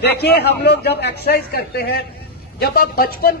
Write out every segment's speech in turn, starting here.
देखिए, हम लोग जब एक्सरसाइज करते हैं, जब आप बचपन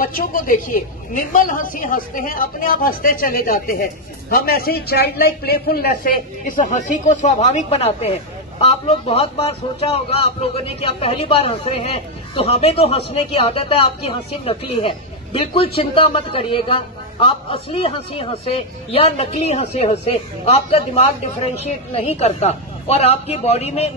बच्चों को देखिए, निर्मल हँसी हँसते हैं, अपने आप हँसते चले जाते हैं। हम ऐसे ही चाइल्ड लाइक प्लेफुलनेस से इस हँसी को स्वाभाविक बनाते हैं। आप लोग बहुत बार सोचा होगा, आप लोगों ने कि आप पहली बार हंस रहे हैं तो हमें तो हंसने की आदत है, आपकी हँसी नकली है। बिल्कुल चिंता मत करिएगा। आप असली हँसी हंसे या नकली हँसी हंसे, आपका दिमाग डिफ्रेंशिएट नहीं करता और आपकी बॉडी में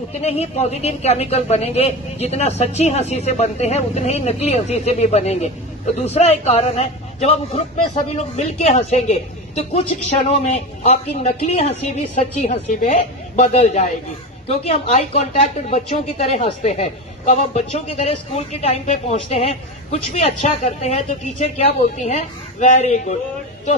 उतने ही पॉजिटिव केमिकल बनेंगे जितना सच्ची हँसी से बनते हैं, उतने ही नकली हँसी से भी बनेंगे। तो दूसरा एक कारण है, जब हम ग्रुप में सभी लोग मिलके हंसेंगे तो कुछ क्षणों में आपकी नकली हँसी भी सच्ची हँसी में बदल जाएगी। क्योंकि हम आई कांटेक्ट बच्चों की तरह हँसते हैं। अब हम बच्चों की तरह स्कूल के टाइम पे पहुँचते हैं, कुछ भी अच्छा करते हैं तो टीचर क्या बोलती हैं? वेरी गुड तो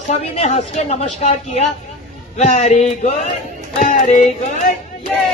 सभी ने हंस के नमस्कार किया। वेरी गुड वेरी गुड ये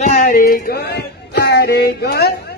वेरी गुड वेरी गुड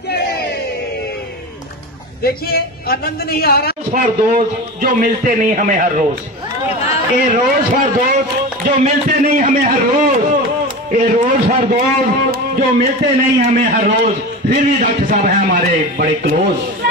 देखिए, आनंद नहीं आ रहा। फॉर दोस्त जो मिलते नहीं हमें हर रोज। ए रोज फॉर दोस्त जो मिलते नहीं हमें हर रोज। ए रोज फॉर दोस्त जो मिलते नहीं हमें हर रोज। फिर भी डॉक्टर साहब हैं हमारे बड़े क्लोज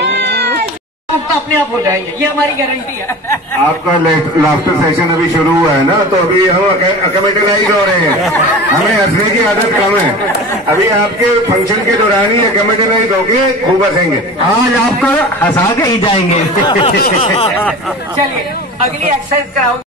तो अपने आप हो जाएँगे। ये हमारी गारंटी है। आपका लास्टर सेशन अभी शुरू हुआ है ना तो अभी हम अकेमेटलाइज हो रहे हैं। हमें हंसने की आदत कम है। अभी आपके फ़ंक्शन के दौरान ही अकेमेटलाइज होके खूब हंसेंगे। आज आपका हंसा के ही जाएँगे। चलिए अगली एक्सरसाइज कराओ